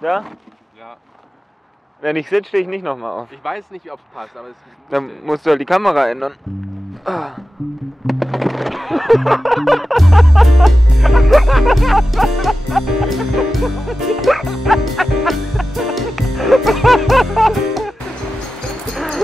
Da? Ja. Wenn ich sitze, stehe ich nicht nochmal auf. Ich weiß nicht, ob es passt, aber es Dann musst du halt die Kamera ändern. Ah.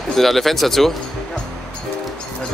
Sind alle Fenster zu? Also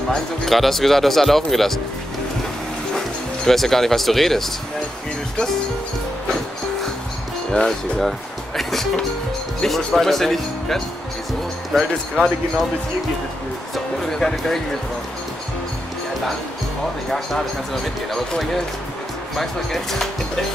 auf jeden Gerade hast du gesagt, du hast alle offen gelassen. Du weißt ja gar nicht, was du redest. Fall. Ich rede Schluss. Ja, ist egal. nicht, musst du musst ja nicht. Ganz? Wieso? Weil das gerade genau bis hier geht, das Bild. doch Da sind keine Felgen mit drauf. Ja, dann vorne. Ja, klar, da kannst du mal mitgehen. Aber guck mal hier, jetzt schmeiß mal Geld.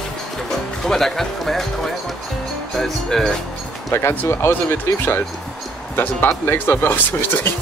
guck mal, da kann, komm mal her, komm mal her. Da ist, äh, da kannst du außer Betrieb schalten. Da ist ein Button extra für außer Betrieb.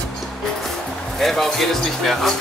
Hä, warum geht es nicht mehr ab?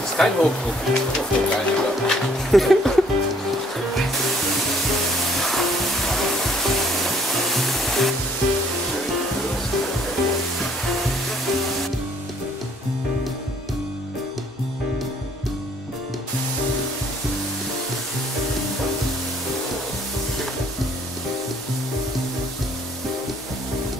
Das ist kein Hochdruck. Oh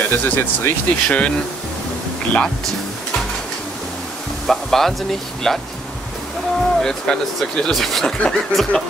ja, das ist jetzt richtig schön glatt. Wa wahnsinnig glatt. Und jetzt kann das zerknitterte Plakat drauf.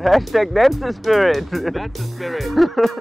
Hashtag that's the spirit. That's the spirit.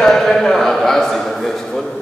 Da ist die, hab ich gefunden.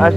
Als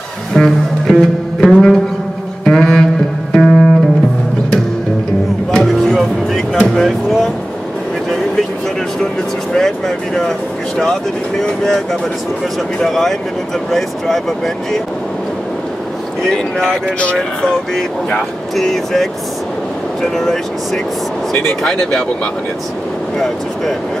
keine Werbung machen jetzt. Ja, zu spät, ne?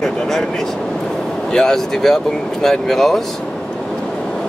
Ja, dann halt nicht. Ja, also die Werbung schneiden wir raus.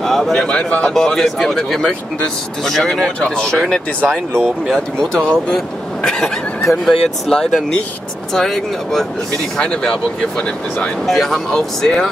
Aber Wir haben einfach ein Aber wir, wir, Auto. wir möchten das, das, schöne, das schöne Design loben. Ja, die Motorhaube können wir jetzt leider nicht zeigen, aber Ich will die keine Werbung hier von dem Design. wir haben auch sehr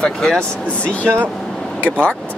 verkehrssicher gepackt.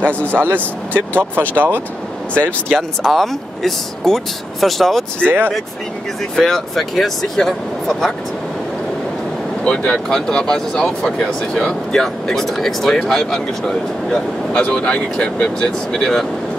Das ist alles tipptopp verstaut. Selbst Jans Arm ist gut verstaut, sehr ver verkehrssicher verpackt. Und der Kontrabass ist auch verkehrssicher. Ja, extre und, extrem. Und halb angeschnallt. Ja. Also und eingeklemmt mit dem Sitz. Mit dem,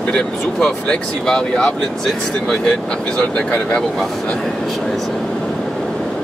mit dem super flexi-variablen Sitz, den wir hier hinten. Ach, wir sollten da keine Werbung machen, ne? Scheiße.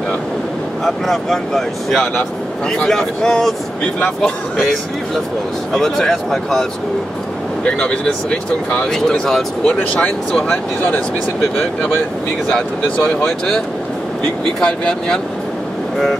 Ja. Ab nach Frankreich. Ja, nach Vive la. France! Vive la France! Vive la France. Aber zuerst mal Karlsruhe. Ja genau, wir sind jetzt Richtung Karlsruhe. Richtung Es- Karlsruhe. Und es scheint so halb die Sonne, es ist ein bisschen bewölkt, aber wie gesagt, und es soll heute, wie, wie kalt werden, Jan? Äh,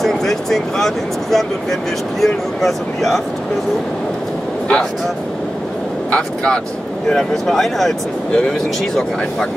14, 16 Grad insgesamt und wenn wir spielen, irgendwas um die 8 oder so. Acht. Ja, 8 Grad. ja dann müssen wir einheizen. Ja, wir müssen Skisocken einpacken.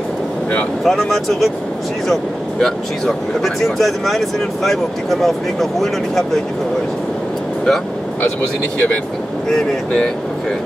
Ja. Fahr nochmal zurück, Skisocken. Ja, Skisocken Beziehungsweise meine sind in Freiburg, die können wir auf dem Weg noch holen und ich habe welche für euch. einpacken. Ja? Also muss ich nicht hier wenden. Nee, nee. Nee, okay.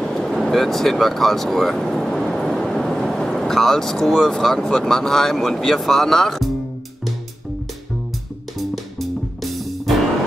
Jetzt hin wir Karlsruhe. Karlsruhe, Frankfurt, Mannheim und wir fahren nach.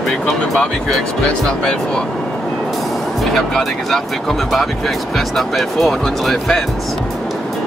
Willkommen im Barbecue Express nach Belfort. Ich habe gerade gesagt, willkommen im Barbecue Express nach Belfort und unsere Fans,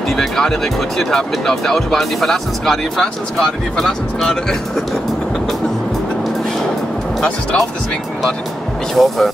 die wir gerade rekrutiert haben mitten auf der Autobahn, die verlassen es gerade, die verlassen es gerade, die verlassen es gerade. Hast du es drauf, das Winken, Martin? Ich hoffe.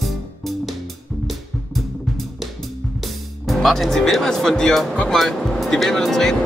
Martin, sie will was von dir. Guck mal, die will mit uns reden.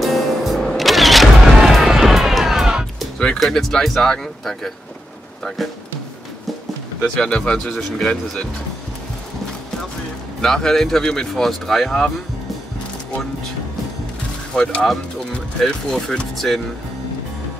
So, wir können jetzt gleich sagen, danke, danke, dass wir an der französischen Grenze sind. Nachher ein Interview mit France 3 haben und heute Abend um 11.15 Uhr,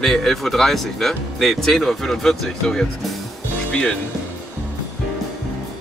nee, 11.30 Uhr, ne? Nee, 10.45 Uhr, so jetzt, spielen.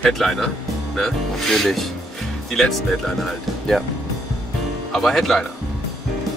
Headliner, ne? Natürlich. Die letzten Headliner halt. Ja. Aber Headliner.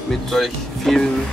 Mit Soll ich, vielen.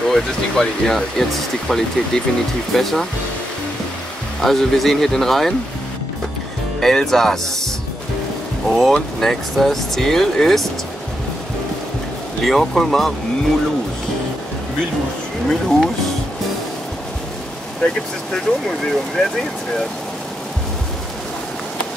so, jetzt ist die Qualität. Ja, jetzt ist die Qualität definitiv besser. Also wir sehen hier den Rhein. Elsass. Und nächstes Ziel ist Lyon-Colmar Mulhouse. Mulhouse. Mulhouse. Da gibt es das Peugeot-Museum, sehr sehenswert.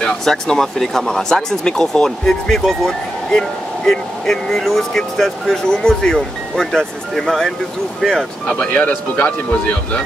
Ja. Sag's nochmal für die Kamera. Sag's ins Mikrofon. Ins Mikrofon. In, in, in Mulhouse gibt es das Peugeot-Museum. Und das ist immer ein Besuch wert. Aber eher das Bugatti-Museum, ne?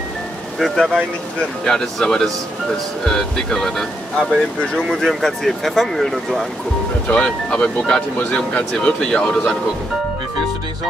Das, da war ich nicht drin. Ja, das ist aber das, das äh, dickere, ne? Aber im Peugeot-Museum kannst du dir Pfeffermühlen und so angucken. Toll. Aber im Bugatti-Museum kannst du dir wirkliche Autos angucken. Wie fühlst du dich so?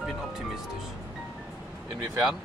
Ich bin optimistisch. Inwiefern?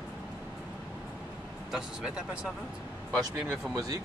Dass das Wetter besser wird? Was spielen wir für Musik?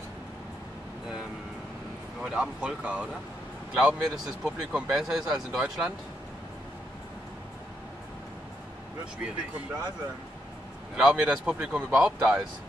Ähm, heute Abend Polka, oder? Glauben wir, dass das Publikum besser ist als in Deutschland? Wird Schwierig. Publikum da sein. Glauben wir, dass das Publikum überhaupt da ist,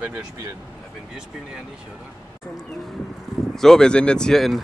wenn wir spielen? Ja, wenn wir spielen eher nicht, oder? So, wir sind jetzt hier in,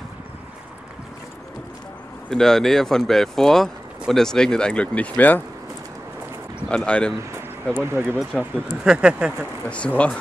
in der Nähe von Belfort und es regnet ein Glück nicht mehr. An einem heruntergewirtschafteten Restaurant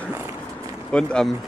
und am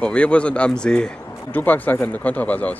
VW-Bus und am See. Du packst gleich deine Kontrabass aus,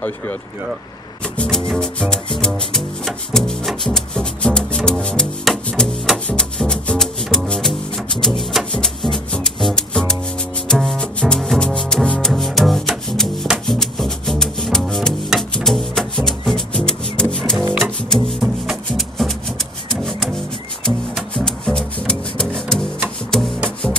habe ich gehört. Ja.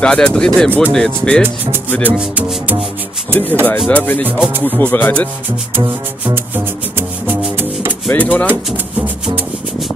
Und da der dritte im Bunde jetzt fehlt, mit dem Synthesizer, bin ich auch gut vorbereitet. Welche Tonart?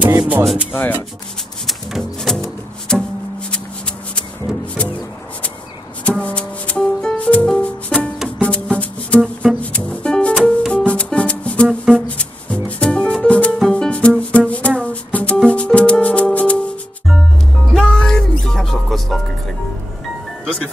E-Moll. Ah ja.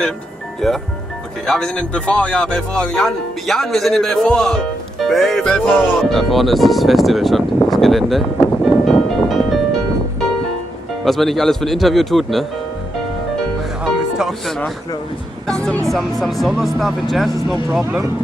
Gefilmt? Ja? Okay, ja, wir sind in Belfort, ja, Belfort. Jan, Jan, wir sind in Belfort. Belfort! Da vorne ist das Festival schon, das Gelände. Was man nicht alles für ein Interview tut, ne? Arm ist taucht danach, glaube ich. some some some solo stuff in jazz is no problem.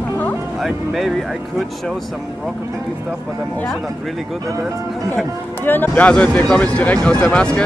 I maybe I could show some rockabilly stuff, but I'm also Yeah. not really good at that. Not Ja, so wir kommen jetzt direkt aus der Maske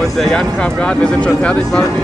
und der Jan kam gerade, wir sind schon fertig, Valentin.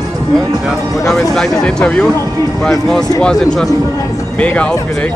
Ja, und haben jetzt gleich das Interview, weil France 3 sind schon mega aufgeregt.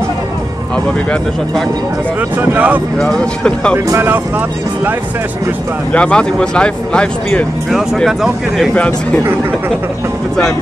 Aber wir werden das schon packen. oder? Wird schon laufen. Ja, wird schon laufen. Bin mal auf Martins Live-Session gespannt. Ja, Martin muss live, live spielen. Bin auch schon Im- ganz aufgeregt. Im Fernsehen. mit, seinem,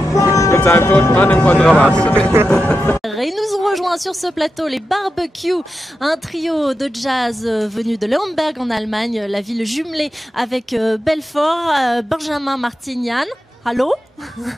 mit seinem toten Mann im Kontrabass. Rejoint sur ce plateau les Barbecue, un trio de jazz euh, venu de Leonberg en Allemagne, la ville jumelée avec euh, Belfort, euh, Benjamin Martignan. Allô?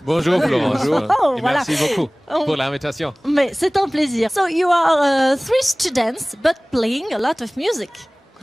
Bonjour Florence. Oh, voilà. Merci beaucoup pour l'invitation. Mais c'est un plaisir. So you are uh, three students, but playing a lot of music.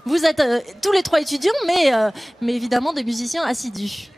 Vous êtes euh, tous les trois étudiants, mais, euh, mais évidemment des musiciens assidus.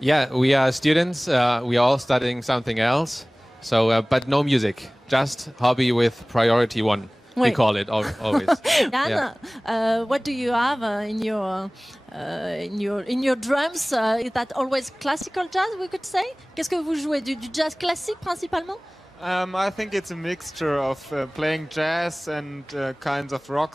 Yeah, we are students. Uh, we are all studying something else. So, uh, but no music, just hobby with priority one. We call it always. Jan, Yeah. uh, what do you have uh, in your uh, in your in your drums? Uh, is that always classical jazz? We could say. Qu'est-ce que vous jouez du, du jazz classique principalement? Um, I think it's a mixture of uh, playing jazz and uh, kinds of rock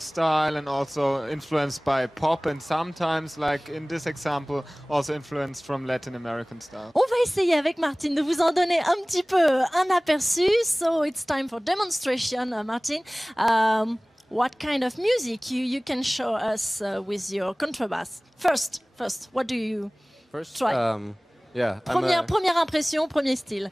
style, and also influenced by pop, and sometimes, like in this example, also influenced from Latin American style. On va essayer avec Martine de vous en donner un petit peu un aperçu. So it's time for demonstration, uh, Martin. Um, what kind of music you, you can show us uh, with your contrabass? First, first, what do you First, try? um, yeah. Première, impression, premier style.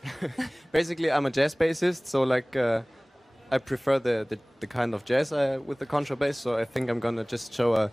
basically, I'm a jazz bassist, so like uh, I prefer the, the, the kind of jazz uh, with the contrabass. So I think I'm gonna just show a,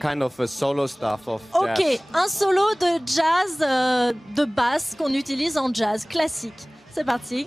kind of a solo stuff of Ok, jazz. un solo de jazz euh, de basse qu'on utilise en jazz classique. C'est parti.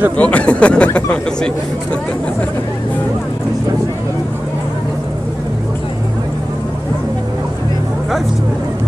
Oh. Merci.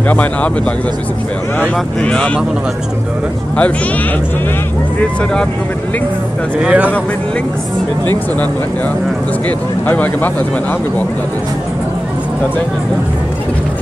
Ja, mein Arm wird langsam ein bisschen schwer. Ja, macht nichts. Ja, machen wir noch eine halbe Stunde, oder? Halbe Stunde? Halbe Stunde. Du spielst heute Abend nur mit links. Das Ja. machen wir noch mit links. Mit links und dann rechts. Ja, das geht. Habe ich mal gemacht, als ich meinen Arm gebrochen hatte. Tatsächlich, ne?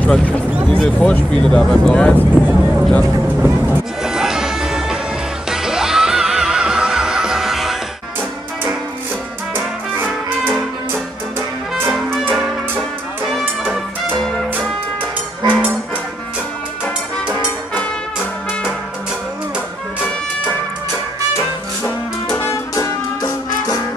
Ich meine, diese Vorspiele da beim Bauern. Ja. So,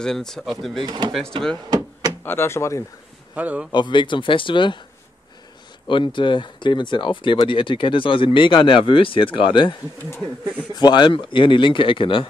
wir sind auf dem Weg zum Festival. Ah, da ist schon Martin. Hallo. Auf dem Weg zum Festival. Und äh, kleben jetzt den Aufkleber. Die Etikette so, sind mega nervös jetzt gerade. Vor allem hier in die linke Ecke, ne?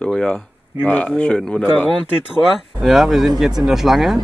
So, ja. Ah, schön, wunderbar. 43. Ja, wir sind jetzt in der Schlange,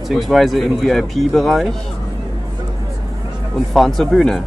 beziehungsweise im VIP-Bereich und fahren zur Bühne.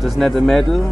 Das nette Mädel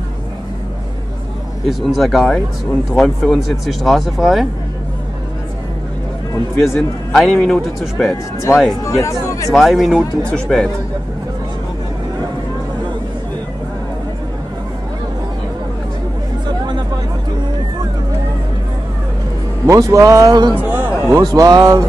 ist unser Guide und räumt für uns jetzt die Straße frei. Und wir sind eine Minute zu spät. Zwei, jetzt zwei Minuten zu spät. Bonsoir. Bonsoir.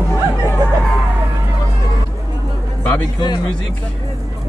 Barbecue-Musik.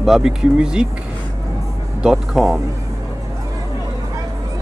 barbecuemusique.com.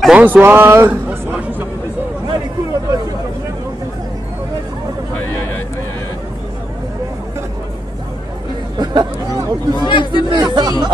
Bonsoir. Ja, Musik.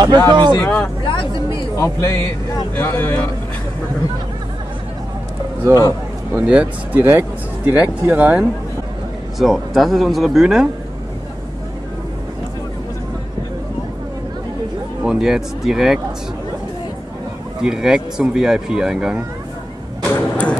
Black the Mill. On play. Ja, ja, ja. So, und jetzt direkt, direkt hier rein. So, das ist unsere Bühne. Und jetzt direkt, direkt zum VIP-Eingang.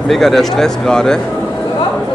Mega der Stress gerade.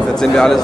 Jetzt sind wir alles.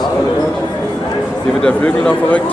Hier wird der Flügel noch verrückt.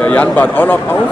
Ja, Jan bart auch noch auf.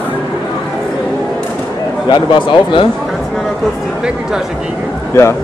Jan, du warst auf, ne? Kannst du mir mal kurz die Deckentasche geben? Ja.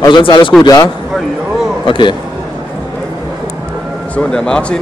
Aber sonst alles gut, ja? Oh jo. Okay. So, und der Martin.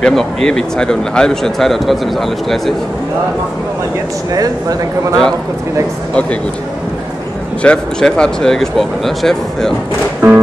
Wir haben noch ewig Zeit, wir haben eine halbe Stunde Zeit, aber trotzdem ist alles stressig. Ja, machen wir mal jetzt schnell, weil dann können wir Ja. nachher noch kurz relaxen. Okay, gut. Chef, Chef hat äh, gesprochen, ne? Chef? Ja.